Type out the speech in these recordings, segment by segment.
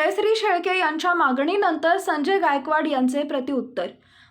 जयश्री शेळके यांच्या मागणीनंतर संजय गायकवाड यांचे प्रतिउत्तर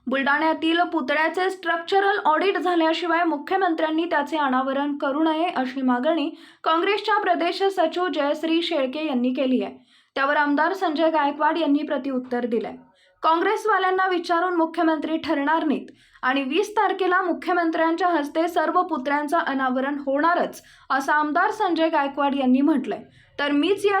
बुलडाण्यातील पुतळ्याचे स्ट्रक्चरल ऑडिट झाल्याशिवाय मुख्यमंत्र्यांनी त्याचे अनावरण करू नये अशी मागणी काँग्रेसच्या प्रदेश सचिव जयश्री शेळके यांनी केली आहे. त्यावर आमदार संजय गायकवाड यांनी प्रतिउत्तर दिलंय. काँग्रेसवाल्यांना विचारून मुख्यमंत्री ठरणार नाहीत आणि वीस तारखेला मुख्यमंत्र्यांच्या हस्ते सर्व पुत्र्यांचं अनावरण होणारच असं आमदार संजय गायकवाड यांनी म्हटलंय. तर मीच या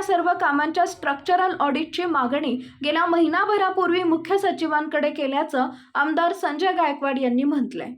सर्व कामांच्या स्ट्रक्चरल ऑडिटची मागणी गेल्या महिनाभरापूर्वी मुख्य सचिवांकडे केल्याचं आमदार संजय गायकवाड यांनी म्हटलंय.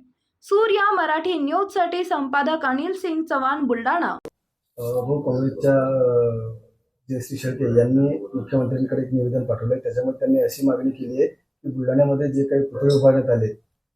सूर्या मराठी न्यूजसाठी संपादक अनिल सिंग चव्हाण बुलढाणा. जयश्री शेळके यांनी मुख्यमंत्र्यांकडे एक निवेदन पाठवलंय. त्याच्यामध्ये त्यांनी अशी मागणी केली आहे की बुलढाण्यामध्ये जे काही पुतळे उभारण्यात आले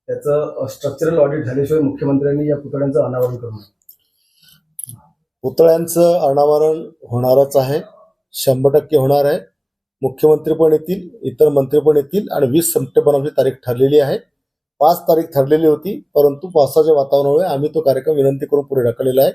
त्याचं स्ट्रक्चरल ऑडिट झाल्याशिवाय मुख्यमंत्र्यांनी या पुतळ्यांचं अनावरण करू नये. पुतळ्यांचं अनावरण होणारच आहे. शंभर टक्के होणार आहे. मुख्यमंत्री पण येतील इतर मंत्री पण येतील आणि वीस सप्टेंबर आमची तारीख ठरलेली आहे. पाच तारीख ठरलेली होती परंतु पावसाच्या वातावरणामुळे आम्ही तो कार्यक्रम विनंती करून पुढे ढकललेला आहे.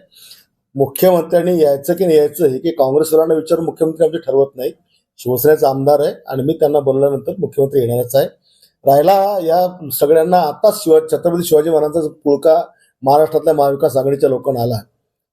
मुख्यमंत्र्यांनी यायचं की नाही यायचं हे की काँग्रेसवाल्यांना विचारून मुख्यमंत्री आमचे ठरवत नाही शिवसेनेचा आमदार आहे आणि मी त्यांना बोलल्यानंतर मुख्यमंत्री येणारच आहे. राहिला या सगळ्यांना आताच शिवा छत्रपती शिवाजी महाराजांचा पुळका महाराष्ट्रातल्या महाविकास आघाडीच्या लोकांना आला.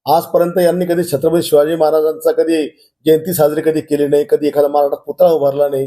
आजपर्यंत यांनी कधी छत्रपती शिवाजी महाराजांचा कधी जयंती साजरी कधी केली नाही कधी एखादा मराठा पुतळा उभारला नाही.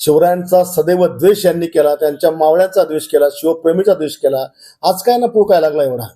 शिवरायांचा सदैव द्वेष यांनी केला त्यांच्या मावळ्याचा द्वेष केला शिवप्रेमीचा द्वेष केला. आज काय ना पुळ काय लागला एवढा.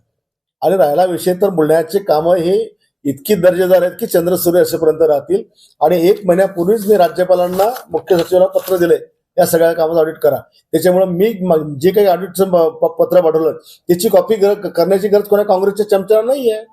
आणि राहिला विषय तर बुलढाण्याचे कामं हे इतकी दर्जेदार आहेत की चंद्रसूर्य असेपर्यंत राहतील. आणि एक महिन्यापूर्वीच मी राज्यपालांना मुख्य सचिवाला पत्र दिले या सगळ्या कामाचं ऑडिट करा. त्याच्यामुळे मी जे काही ऑडिटचं पत्र पाठवलं त्याची कॉपी करण्याची गरज कोणा काँग्रेसच्या चमच्याला नाही आहे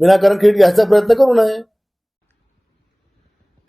विनाकारण क्रेडिट घ्यायचा प्रयत्न करू नये.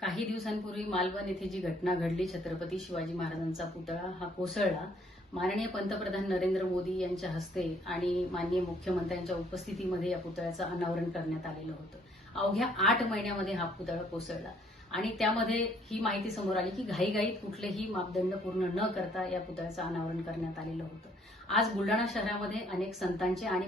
काही दिवसांपूर्वी मालवण येथे जी घटना घडली छत्रपती शिवाजी महाराजांचा पुतळा हा कोसळला. माननीय पंतप्रधान नरेंद्र मोदी यांच्या हस्ते आणि माननीय मुख्यमंत्र्यांच्या उपस्थितीमध्ये या पुतळ्याचं अनावरण करण्यात आलेलं होतं. अवघ्या आठ महिन्यामध्ये हा पुतळा कोसळला. आणि त्यामध्ये ही माहिती समोर आली की घाईघाईत कुठलेही मापदंड पूर्ण न करता या पुतळ्याचं अनावरण करण्यात आलेलं होतं. आज बुलढाणा शहरामध्ये अनेक संतांचे आणि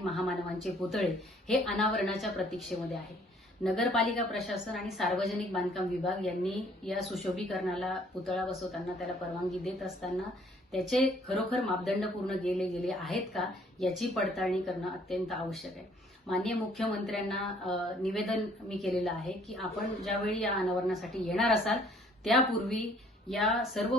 महामानवांचे पुतळे हे अनावरणाच्या प्रतीक्षेमध्ये आहेत. नगरपालिका प्रशासन आणि सार्वजनिक बांधकाम विभाग यांनी या सुशोभीकरणाला पुतळा बसवताना त्याला परवानगी देत असताना त्याचे खरोखर मापदंड पूर्ण केले गेले आहेत का याची पडताळणी करणं अत्यंत आवश्यक आहे. माननीय मुख्यमंत्र्यांना निवेदन मी केलेलं आहे की आपण ज्यावेळी या अनावरणासाठी येणार असाल त्यापूर्वी या सर्व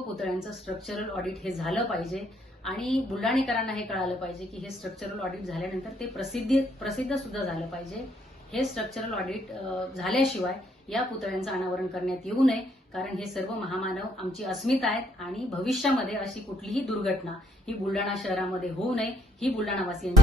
पुतळ्यांचं स्ट्रक्चरल ऑडिट हे झालं पाहिजे आणि बुलढाणेकरांना हे कळालं पाहिजे की हे स्ट्रक्चरल ऑडिट झाल्यानंतर ते प्रसिद्धी प्रसिद्ध सुद्धा झालं पाहिजे. हे स्ट्रक्चरल ऑडिट झाल्याशिवाय या पुतळ्यांचं अनावरण करण्यात येऊ नये कारण हे सर्व महामानव आमची अस्मिता आहेत आणि भविष्यामध्ये अशी कुठलीही दुर्घटना ही बुलढाणा शहरामध्ये होऊ नये ही बुलढाणावासियांची